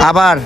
আবার।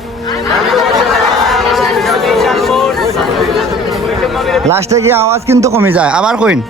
লাস্টে গিয়ে আওয়াজ কিন্তু কমে যায়। আবার কইন।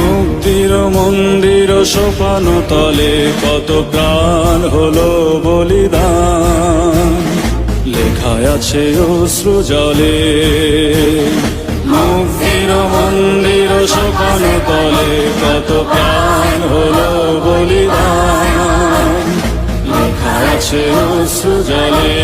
মুক্তির মন্দির সোপান তলে কত প্রাণ হলো বলিদান। লেখায় আছে অশ্রু জলে। মুক্তির মন্দির সোপান তলে কত প্রাণ হলো বলিদান। লেখায় আছে অশ্রু জলে,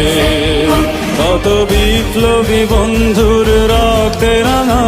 কত বিপ্লবী বন্ধুর রক্তে রাঙা।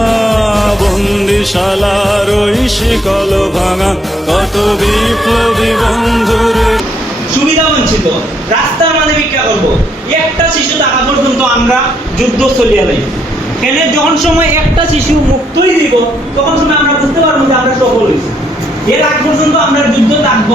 বন্দিশালার ওই শিকল ভাঙা, কত বিপ্লবী বন্ধুর সুবিধা বঞ্চিত রাস্তার মাঝে ভিক্ষা করব। একটা শিশু টাকা পর্যন্ত আমরা যুদ্ধ চলিয়ে নেই কেন যখন সময় একটা শিশু মুক্তই দিব তখন সময় আমরা বুঝতে পারব যে আমরা সফল হয়েছি। এর আগ পর্যন্ত আমরা যুদ্ধ থাকব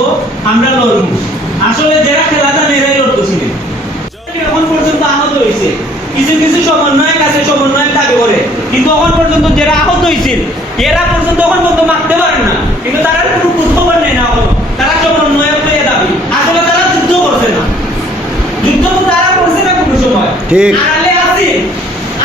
আমরা লড়বো। আসলে যারা খেলা জানে এরাই লড়তেছিলেন এখন পর্যন্ত আহত হয়েছে। কিছু কিছু সমন্বয় কাছে সমন্বয় দাবি করে। কিন্তু এখন পর্যন্ত যারা আহত হয়েছিল এরা পর্যন্ত এখন পর্যন্ত মারতে পারে না। কিন্তু তারা কোনো খোঁজ খবর নেই না এখনও। তারা সমন্বয় পেয়ে দাবি। আসলে তারা যুদ্ধ করছে না। যুদ্ধ তো তারা করছে না কোনো সময়। ঠিক। আড়ালে আছি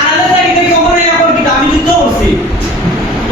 আড়ালে থাকি দেখি ওখানে এখন কি আমি যুদ্ধ করছি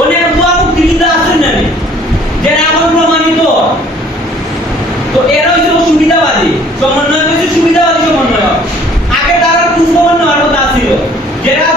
অনেক দোয়া মুক্তিযুদ্ধ আছেন না নি? যারা এখন প্রমাণিত তো এরা হচ্ছে সুবিধাবাদী। সমন্বয় হচ্ছে সুবিধাবাদী সমন্বয়। আগে তারা কুসমন্বয় নেওয়ার ছিল। যারা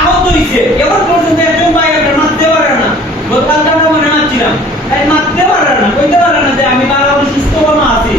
আহত হয়েছে এবার পর্যন্ত একজন ভাই আপনার মারতে পারে না। গতকাল আমরা মনে মারছিলাম। তাই মারতে পারে না কইতে পারে না যে আমি বাবা সুস্থ কোনো আছি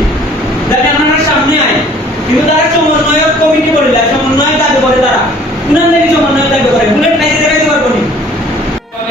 যাতে আমার সামনে আয় কিন্তু তারা সমন্বয় কমিটি করে দেয় সমন্বয় দাবি করে তারা উনার থেকে সমন্বয় দাবি করে বুলেট নাই দেখাইতে পারব নি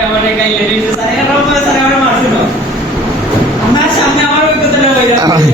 আমাদের গাইলে দিয়েছে স্যার এরাও কয় স্যার আমার মারছিল আমার সামনে আমার অভিজ্ঞতা হয়ে যাচ্ছে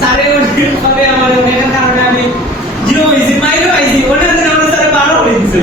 স্যারে ওদের ফলে আমার অনেকের কারণে আমি জিরো হয়েছি মাইরও আইছি ওনার দিন আমার স্যারে বারো করে দিছে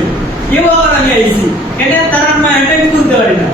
কেউ আবার আমি আইছি এটা তারা মায়েরটা আমি তুলতে পারি না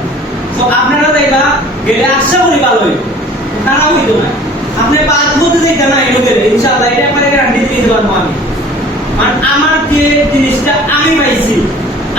তো আপনারা দেখবা গেলে আশা করি ভালো হইব। তারা হইতো না। আপনি বাদ বলতে যাইতে না এগুলো গেলে, ইনশাআল্লাহ এটা আপনাকে গ্যারান্টি দিয়ে দিতে পারব আমি। কারণ আমার যে জিনিসটা আমি পাইছি,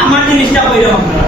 আমার জিনিসটা হইল আপনারা।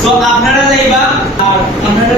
সো আপনারা যাইবা, আর আপনারা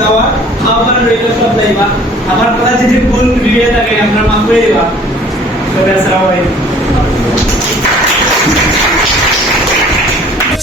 যাওয়া আহ্বান রইল সব যাইবা। আমার কথা যদি ভুল ভিডিও থাকে, আপনারা মাফ করে দিবা। তবে আসসালামু আলাইকুম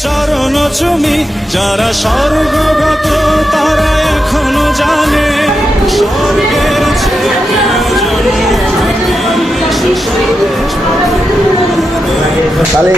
চরণ চুমি যারা স্বর্গগত তারা এখনও জানে। স্বর্গের তাহলে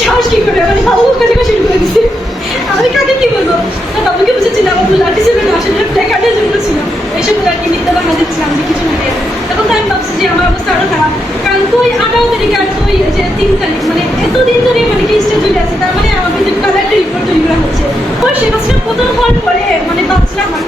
সাহস কি করে? মানে বাবু কাছে আমি কাকে কি বলব? তো বাবুকে বুঝেছি না বাবু লাঠি ছিল না ছিল এইসব আর মিথ্যা বানা দিচ্ছিলাম কিছু না তখন তো আমি ভাবছি যে আমার অবস্থা আরও খারাপ। কারণ তুই আঠারো তারিখ আর তুই যে তিন তারিখ মানে এতদিন ধরে মানে কেসটা চলে আছে তার মানে আমার কালো একটা রিপোর্ট তৈরি করা হচ্ছে? ওই সে পতন হওয়ার পরে মানে বাঁচলাম আর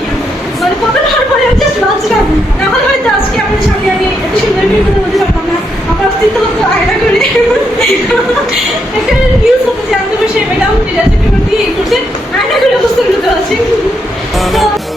মানে পতন হওয়ার পরে আমি জাস্ট বাঁচলাম এখন হয়তো আজকে আপনার সামনে আমি এত সুন্দর করে কথা বলতে পারতাম না। আমার অস্তিত্ব হতো আয়না করে। একটা নিউজ হতো যে আমি বসে ম্যাডাম নিরাজকে প্রতি করছে আয়না করে অবস্থা লুকা আছে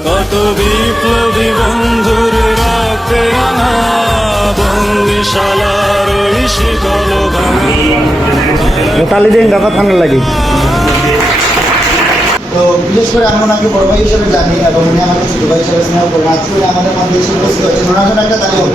কত বিপ্লবী বন্ধুর রক্তে রাঙা বন্দিশালার শিকল ভাঙা তালি দিন দেখা ঠান্ডা লাগে। তো বিশেষ করে আমি ওনাকে বড় ভাই হিসেবে জানি এবং উনি আমাকে ছোট ভাই হিসেবে স্নেহ করেন। আজকে আমাদের মধ্যে এসে উপস্থিত হচ্ছেন ওনার জন্য একটা হোক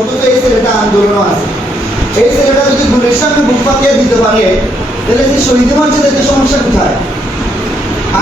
অন্তত এই ছেলেটা আন্দোলনও আছে। এই যদি গুলির সামনে বুক পাতিয়ে দিতে পারে, তাহলে সেই শহীদ মঞ্চে যেতে সমস্যা কোথায়?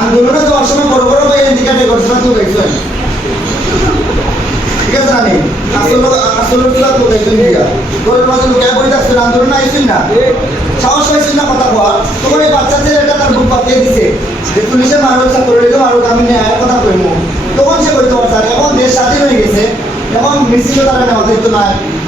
আন্দোলনে যাওয়ার সময় বড় বড় ভাই ইন্ডিকেটে ঘটনা তো দেখবেন আছে রানি আসলে আসলে কি তো দিয়া তোর মাঝে লুকায় বই থাকছেন আন্দোলন আইছেন না। সাহস পাইছেন না কথা বল তোমার এই বাচ্চা ছেলেটা তার বুক পাতিয়ে দিছে। যে পুলিশে মারো ছাত্র লেগে মারো আমি ন্যায়ের কথা কইমু। তখন সে কইতে পারছে এখন দেশ স্বাধীন হয়ে গেছে, এখন মিছিলও তারা নেওয়া দিত না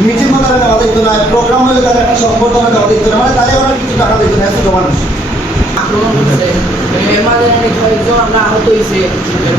মিটিংও তারা নেওয়া দিত না প্রোগ্রাম হলে তারা একটা সম্বর্ধনা দেওয়া দিত না মানে তারা ওরা কিছু টাকা দিত না ছোট মানুষ। আক্রমণ করছে। অনেক কয়েকজন আমরা আহত হয়েছে।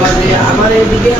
মাঝে আমার এদিকে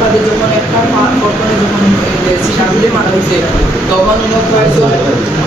মাঝে যখন একটা পরপরে যখন সিনাগুলি মারা হয়েছে তখন হলো কয়েকজন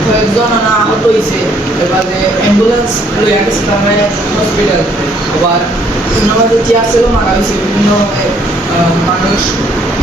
কয়েকজন আহত হয়েছে। এবারে অ্যাম্বুলেন্স তারপরে হসপিটাল আবার অন্যভাবে চেয়ার সেলও মারা হয়েছে বিভিন্নভাবে আহ, মানুষ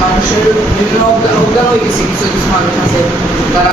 মানুষের বিভিন্ন অজ্ঞান হয়ে গেছে কিছু কিছু মানুষ আছে। তারা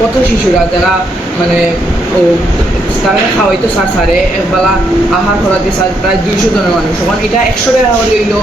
কত শিশুরা যারা মানে তারা খাওয়াইতো সার সারে একবেলা আহার করাতে সার প্রায় দুইশো জনের মানুষ। তখন এটা একশো টাকা হলে হইল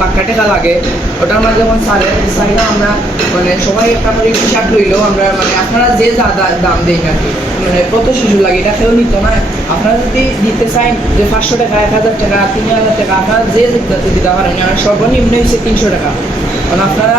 বাক্কা টাকা লাগে। ওটার মাঝে যখন সারের চাইলে আমরা মানে সবাই একটা করে হিসাব লইলো আমরা মানে আপনারা যে যা দাম দেই নাকি মানে কত শিশু লাগে, এটা কেউ নিত না। আপনারা যদি দিতে চান যে পাঁচশো টাকা, এক হাজার টাকা, তিন হাজার টাকা, আপনারা যে দিতে পারেন সর্বনিম্ন হচ্ছে তিনশো টাকা। কারণ আপনারা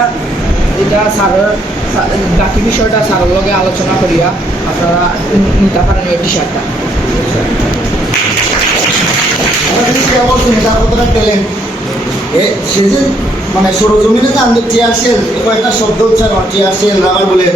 এটা স্যারের, বাকি বিষয়টা স্যারের লগে আলোচনা করিয়া আপনারা নিতে পারেন ওই বিষয়টা। মানে সরজমিনে যে টিয়ারসেল কয়েকটা শব্দ উচ্চারণ টিয়ার সেল রাবার বলে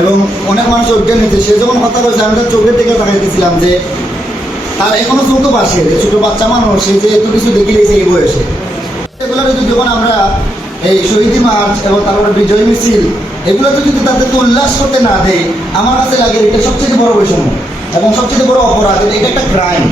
এবং অনেক মানুষ অজ্ঞান হয়েছে। সে যখন কথা বলছে, আমি তার চোখের দিকে তাকাইতেছিলাম যে, তার এখনও চোখ পাশে ছোট বাচ্চা মানুষ, সে যে এত কিছু দেখে এই বয়সে। এগুলো যখন আমরা এই শহীদি মার্চ এবং তারপরে বিজয় মিছিল এগুলো তো যদি তাদেরকে উল্লাস করতে না দেয়, আমার কাছে লাগে এটা সবচেয়ে বড় বৈষম্য এবং সবচেয়ে বড় অপরাধ, এটা- একটা ক্রাইম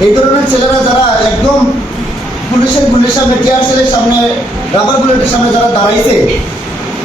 এই ধরনের ছেলেরা যারা একদম পুলিশের গুলির সামনে, টিয়ার সেলের সামনে রাবার বুলেটের সামনে যারা দাঁড়াইছে,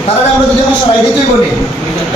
তারা আমরা যদি আমরা সরাই দিতেই বলি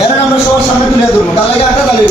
এরা আমরা সবার সামনে তুলে ধরবো, তার লাগে একটা তালিব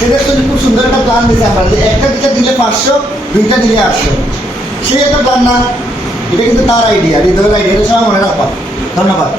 সেটা তো খুব সুন্দর একটা প্ল্যান দিয়েছে আমরা যে একটা টিচার দিলে পাঁচশো, দুইটা দিলে আটশো। সেই একটা প্ল্যান না এটা কিন্তু তার আইডিয়া হৃদয়ের আইডিয়া সবাই মনে রাখবা। ধন্যবাদ।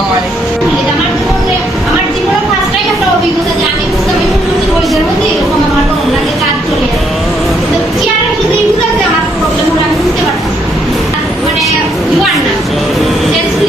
আমার জীবনে আমি বুঝতে ফার্স্ট টাইম একটা অভিজ্ঞতা যে আমি বুঝতে পারি ওইদের মধ্যে এরকম আমার কোনো লাগে কাজ চলে তো চেয়ারের সাথে এগুলো যে আমার প্রবলেম হলো আমি বুঝতে পারতাম না। আর মানে ইয়ার না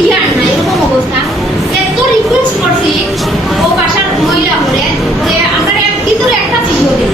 ইয়ার না এরকম অবস্থা এত রিকোয়েস্ট করছি ও বাসার মহিলা হলে যে আমরা এক ভিতরে একটা চিঠি দিল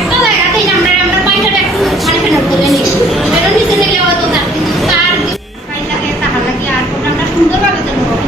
একটা জায়গাতেই আমরা আমরা পাইটাটা একটু মানে ফেরত করে নিই ফেরত নিতে নিলে হয়তো তার কিন্তু তার পাইটাকে তাহার লাগে আর প্রোগ্রামটা সুন্দরভাবে যেন হবে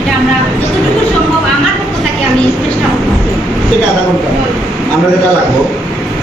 এটা আমরা যতটুকু সম্ভব আমার পক্ষ থেকে আমি চেষ্টা করব থেকে আধা ঘণ্টা আমরা যেটা লাগবো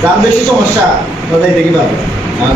যার বেশি সমস্যা, তাদের দেখি পাবো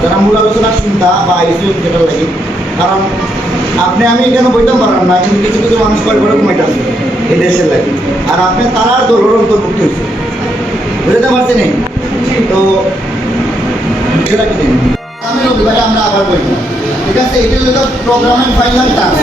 যারা মূল আলোচনা শুনতা বা আইসিউ যেটা লাগি, কারণ আপনি আমি এখানে বইতাম পারলাম না, কিন্তু কিছু কিছু মানুষ করে করে কমাইতাম এই দেশের লাগে। আর আপনি তারার দলের অন্তর্ভুক্ত হয়েছে। বুঝতে পারছি নেই তো সেটা কি? আমি আমরা আবার বইতাম ঠিক আছে? এটা হলো প্রোগ্রামের ফাইনাল টাস্ক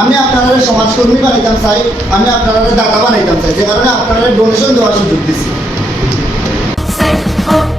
আমি আপনারা সমাজকর্মী বানাইতাম চাই আমি আপনারা দাতা বানাইতাম চাই যে কারণে আপনারা ডোনেশন দেওয়ার সুযোগ দিচ্ছি